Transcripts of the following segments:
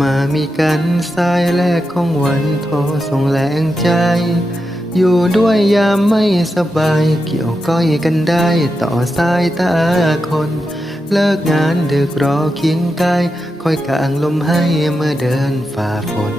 มามีกันสายแรกของวันโทรส่งแรงใจ อยู่ด้วยยามไม่สบาย เกี่ยวก้อยกันได้ต่อสายตาคน เลิกงานดึกรอเคียงกายคอยกลางลมให้เมื่อเดินฝ่าฝน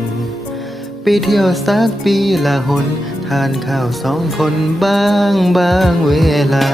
ไปเที่ยวสักปีละหน ทานข้าวสองคนบ้างบางเวลา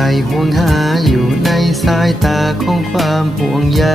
ใจห่วงหาอยู่ในสายตาของความห่วงใย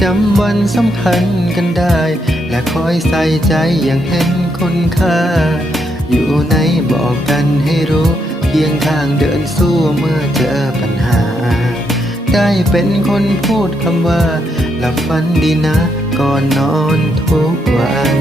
จำวันสำคัญกันได้ และคอยใส่ใจอย่างเห็นคุณค่า อยู่ในบอกกันให้รู้เคียงข้างเดินสู้เมื่อเจอปัญหา ได้เป็นคนพูดคำว่า หลับฝันดีนะ ก่อนนอนทุกวัน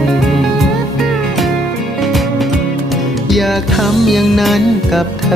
อยากทำอย่างนั้นกับเธ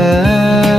อ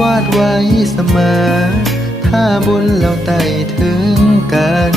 วาดไว้เสมอ ถ้าบุญเราไต่ถึงกัน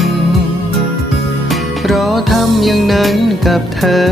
รอทำอย่างนั้นกับเธอ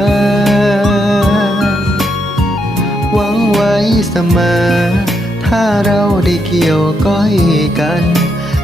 หวังไว้เสมอ ถ้าเราได้เกี่ยวก้อยกัน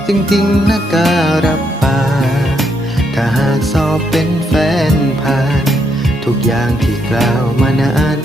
จริงๆนะการับบาถ้าหากสอบเป็นแฟนผ่าน ทุกอย่างที่กล่าวมานั้น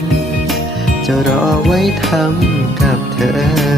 จะรอไว้ทำกับเธอ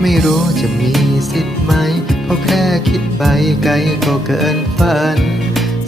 ไม่รู้จะมีสิทธิ์ไหม ค่คิดไปไกลก็เกินฝัน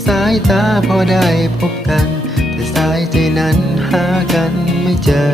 สายตาพอได้พบกัน แต่สายใจนั้นหากันไม่เจอ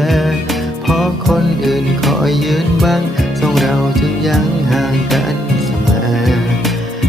เพราะคนอื่นคอยยืนบังส่งเราจึงยังห่างกันเสมอ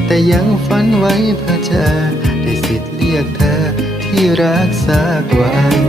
แต่ยังฝันไว้เพื่อเจอได้สิทธิ์เรียกเธอที่รักสักวัน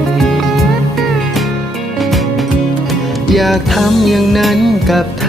อยากทำอย่างนั้นกับเธ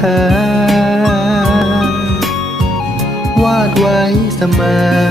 อ วาดไว้เสมอ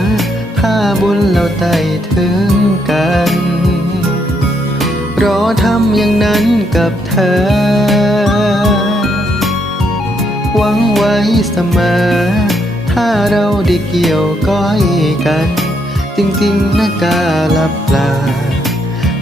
ถ้าบุญเราไต่ถึงกัน รอทำอย่างนั้นกับเธอ หวังไว้เสมอ ถ้าเราได้เกี่ยวก้อยกัน จริงๆนะกาลับปลา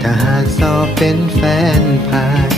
ถ้าหากสอบเป็นแฟนผ่าน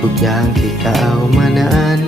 ทุกอย่างที่กล่าวมานั้น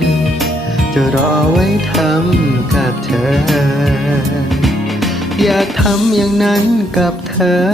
จะรอไว้ทำกับเธอ อยากทำอย่างนั้นกับเธอ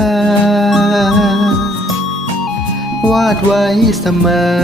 วาดไว้เสมอ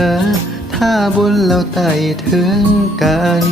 ถ้าบุญเราไต่ถึงกัน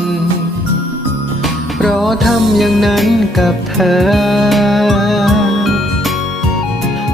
รอทำอย่างนั้นกับเธอ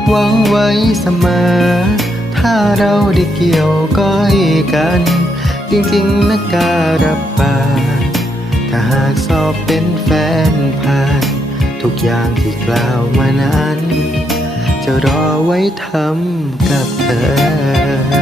หวังไว้เสมอ ถ้าเราได้เกี่ยวก้อยกัน จริงๆนะการับบาถ้าหากสอบเป็นแฟนผ่าน ทุกอย่างที่กล่าวมานั้น จะรอไว้ทำกับเธ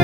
อ